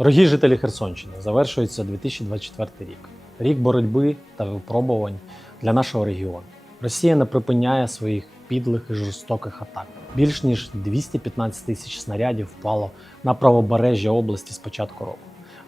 Дорогі жителі Херсонщини, завершується 2024 рік. Рік боротьби та випробувань для нашого регіону. Росія не припиняє своїх підлих і жорстоких атак. Більш ніж 215 тисяч снарядів впало на правобережжя області з початку року.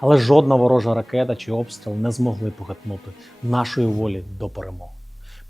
Але жодна ворожа ракета чи обстріл не змогли погатнути нашої волі до перемоги.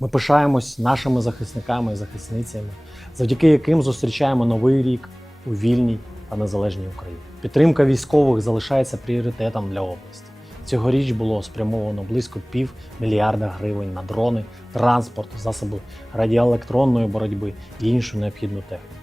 Ми пишаємось нашими захисниками і захисницями, завдяки яким зустрічаємо новий рік у вільній та незалежній Україні. Підтримка військових залишається пріоритетом для області. Цьогоріч було спрямовано близько пів мільярда гривень на дрони, транспорт, засоби радіоелектронної боротьби і іншу необхідну техніку.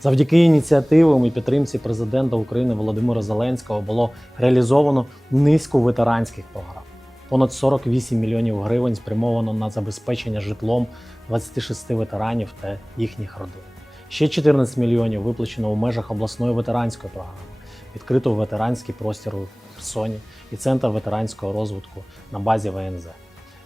Завдяки ініціативам і підтримці президента України Володимира Зеленського було реалізовано низку ветеранських програм. Понад 48 мільйонів гривень спрямовано на забезпечення житлом 26 ветеранів та їхніх родин. Ще 14 мільйонів виплачено у межах обласної ветеранської програми. Відкрито ветеранський простір у Херсоні і центр ветеранського розвитку на базі ВНЗ.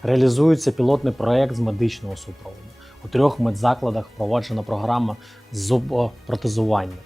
Реалізується пілотний проект з медичного супроводу. У трьох медзакладах впроваджена програма зубопротезування.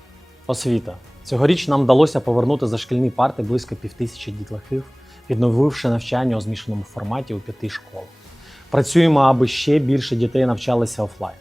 Освіта. Цьогоріч нам вдалося повернути за шкільні парти близько півтисячі дітлахів, відновивши навчання у змішаному форматі у п'яти школах. Працюємо, аби ще більше дітей навчалися офлайн.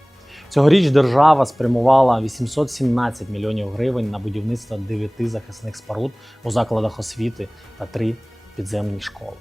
Цьогоріч держава спрямувала 817 мільйонів гривень на будівництво 9 захисних споруд у закладах освіти та 3 підземні школи.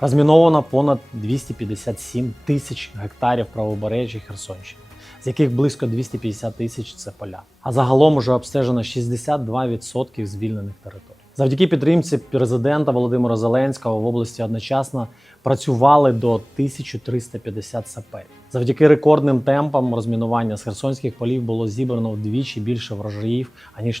Розміновано понад 257 тисяч гектарів правобережжя Херсонщини, з яких близько 250 тисяч це поля. А загалом уже обстежено 62% звільнених територій. Завдяки підтримці президента Володимира Зеленського в області одночасно працювали до 1350 саперів. Завдяки рекордним темпам розмінування з херсонських полів було зібрано вдвічі більше врожаїв аніж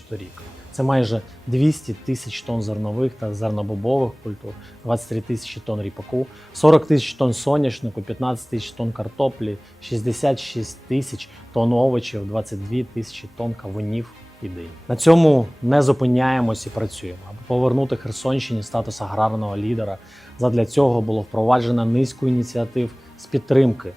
торік. Це майже 200 тисяч тонн зернових та зернобобових культур, 23 тисячі тонн ріпаку, 40 тисяч тонн соняшнику, 15 тисяч тонн картоплі, 66 тисяч тонн овочів, 22 тисячі тонн кавунів і дині. На цьому не зупиняємось і працюємо, аби повернути Херсонщині статус аграрного лідера. Задля цього було впроваджено низку ініціатив з підтримки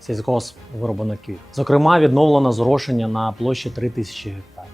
сільськогоспвиробників. Зокрема, відновлено зрошення на площі 3 тисячі гектарів.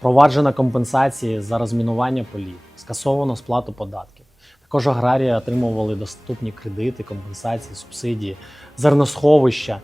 Проваджена компенсації за розмінування полів, скасовано сплату податків. Також аграрії отримували доступні кредити, компенсації, субсидії, зерносховища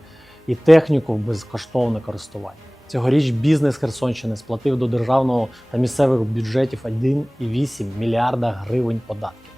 і техніку в безкоштовне користування. Цьогоріч бізнес Херсонщини сплатив до державного та місцевих бюджетів 1,8 мільярда гривень податків.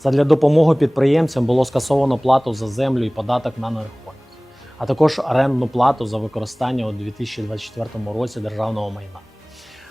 Задля допомоги підприємцям було скасовано плату за землю і податок на нерухомість, а також орендну плату за використання у 2024 році державного майна.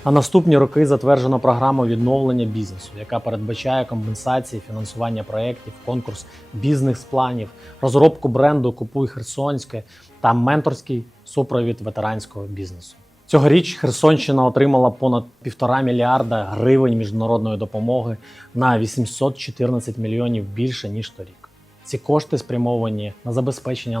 На наступні роки затверджено програму відновлення бізнесу, яка передбачає компенсації, фінансування проєктів, конкурс бізнес-планів, розробку бренду Купуй Херсонське та менторський супровід ветеранського бізнесу. Цьогоріч Херсонщина отримала понад півтора мільярда гривень міжнародної допомоги на 814 мільйонів більше ніж торік. Ці кошти спрямовані на забезпечення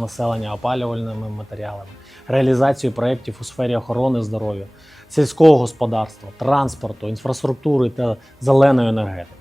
населення опалювальними матеріалами, реалізацію проєктів у сфері охорони здоров'я, сільського господарства, транспорту, інфраструктури та зеленої енергетики.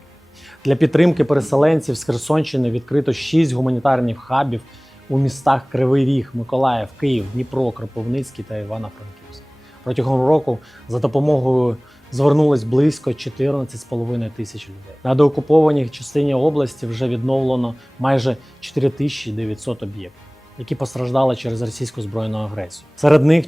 Для підтримки переселенців з Херсонщини відкрито 6 гуманітарних хабів у містах Кривий Ріг, Миколаїв, Київ, Дніпро, Кропивницький та Івано-Франківськ. Протягом року за допомогою звернулось близько 14,5 тисяч людей. На деокупованій частині області вже відновлено майже 4900 об'єктів, які постраждали через російську збройну агресію. Серед них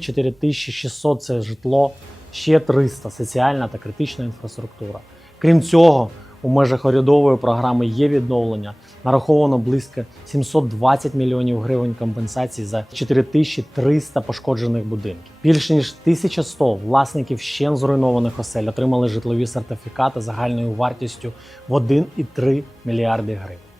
4600 – це житло, ще 300 – соціальна та критична інфраструктура. Крім цього, у межах урядової програми є відновлення. Нараховано близько 720 мільйонів гривень компенсацій за 4300 пошкоджених будинків. Більше ніж 1100 власників ще зруйнованих осель отримали житлові сертифікати загальною вартістю в 1,3 мільярди гривень.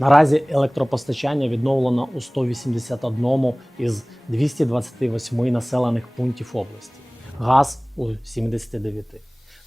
Наразі електропостачання відновлено у 181 із 228 населених пунктів області, газ у 79.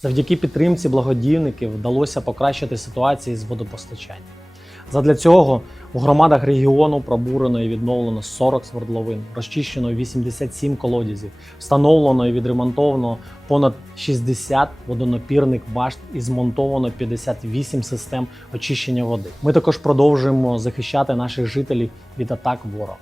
Завдяки підтримці благодійників вдалося покращити ситуацію з водопостачанням. Задля цього у громадах регіону пробурено і відновлено 40 свердловин, розчищено 87 колодязів, встановлено і відремонтовано понад 60 водонапірних башт і змонтовано 58 систем очищення води. Ми також продовжуємо захищати наших жителів від атак ворога.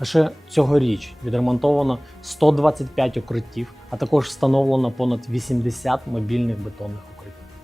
Лише цьогоріч відремонтовано 125 укриттів, а також встановлено понад 80 мобільних бетонних.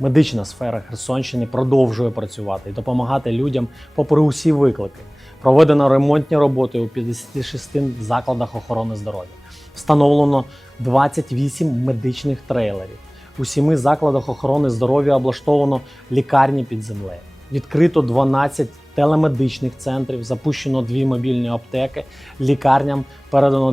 Медична сфера Херсонщини продовжує працювати і допомагати людям попри усі виклики. Проведено ремонтні роботи у 56 закладах охорони здоров'я. Встановлено 28 медичних трейлерів. У сіми закладах охорони здоров'я облаштовано лікарні під землею. Відкрито 12 телемедичних центрів, запущено дві мобільні аптеки, лікарням передано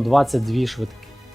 22 швидкі,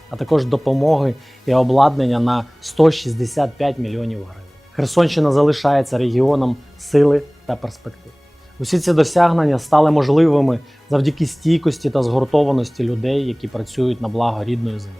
а також допомоги і обладнання на 165 мільйонів гривень. Херсонщина залишається регіоном сили та перспектив. Усі ці досягнення стали можливими завдяки стійкості та згуртованості людей, які працюють на благо рідної землі.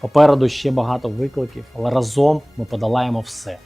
Попереду ще багато викликів, але разом ми подолаємо все.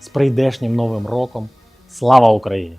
З прийдешнім новим роком. Слава Україні!